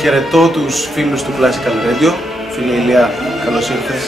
Χαιρετώ τους φίλους του Classical Radio. Φίλε Ηλία, καλώς ήρθες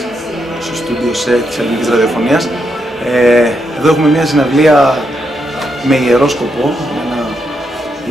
στο στούντιο ΣΕ της Ελληνικής Ραδιοφωνίας. Ε, εδώ έχουμε μια συναυλία με ιερό σκοπό, ένα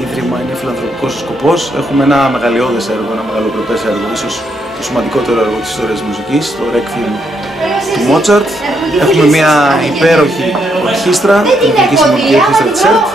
ίδρυμα, είναι φιλανθρωπικός σκοπός. Έχουμε ένα μεγαλειώδες έργο, ένα μεγαλοπρεπές έργο, ίσως το σημαντικότερο έργο της ιστορίας της μουσικής, το Requiem του Mozart. Έχουμε μια υπέροχη ορχήστρα, την Εθνική Συμμορφική Ορχήστρα της ΕΡΤ,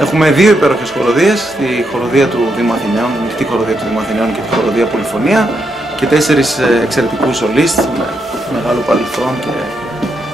Έχουμε δύο υπέροχες χοροδίες, τη χοροδία του Δήμου Αθηναίων, τη μειχτή χοροδία του Δήμου Αθηναίων και τη χοροδία Πολυφωνία και τέσσερις ε, εξαιρετικούς σολίστ με μεγάλο παρελθόν και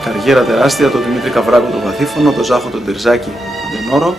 καριέρα τεράστια, τον Δημήτρη Καβράκο τον Βαθύφωνο, τον Ζάχο τον Τερζάκη τον Τενόρο,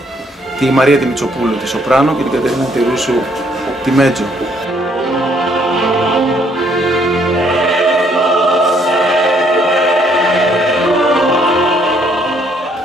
τη Μαρία τη Μητσοπούλου τη Σοπράνο και την Κατερίνα Τυρούσου τη Μέτζο.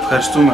Ευχαριστούμε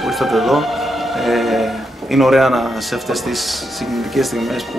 που ήρθατε εδώ. Ε, είναι ωραία να σε αυτές τις συγκινητικές στιγμές που,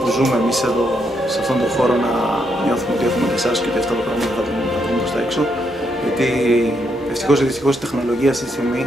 που ζούμε εμείς εδώ σε αυτόν τον χώρο να νιώθουμε ότι έχουμε και εσάς και ότι αυτά τα πράγματα θα πούμε, θα πούμε προς τα έξω γιατί ευτυχώς ή δυστυχώς η τεχνολογία αυτή τη στιγμή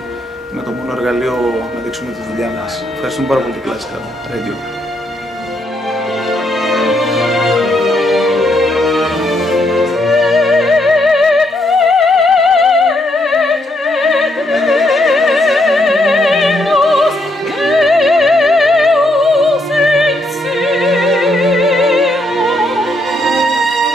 είναι το μόνο εργαλείο να δείξουμε τη δουλειά μας. Ευχαριστούμε πάρα πολύ Classical Radio.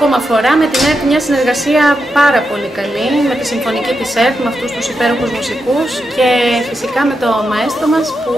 Ακόμα φορά με την ΕΡΤ μια συνεργασία πάρα πολύ καλή με τη συμφωνική της ΕΡΤ, με αυτούς τους υπέροχους μουσικούς και φυσικά με το μαέστρο μας που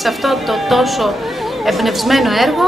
σε αυτό το τόσο εμπνευσμένο έργο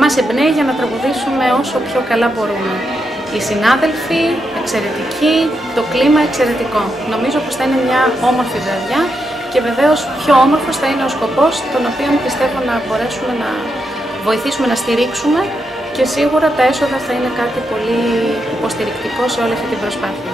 μας εμπνέει για να τραγουδήσουμε όσο πιο καλά μπορούμε. Οι συνάδελφοι εξαιρετικοί, το κλίμα εξαιρετικό. Νομίζω πως θα είναι μια όμορφη βραδιά και βεβαίως πιο όμορφος θα είναι ο σκοπός τον οποίο πιστεύω να μπορέσουμε να βοηθήσουμε να στηρίξουμε και σίγουρα τα έσοδα θα είναι κάτι πολύ υποστηρικτικό σε όλη αυτή την προσπάθεια.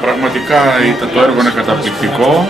Πραγματικά το έργο είναι καταπληκτικό.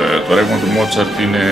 Ε, το έργο του Μότσαρτ είναι,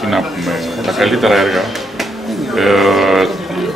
τι να πούμε, τα καλύτερα έργα. Ε,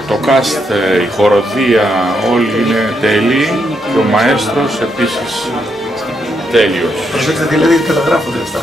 το cast, ε, η χοροδία, όλοι είναι τέλειοι και ο μαέστρος επίσης τέλειος. Προσέξτε τι λέτε, καταγράφονται αυτά.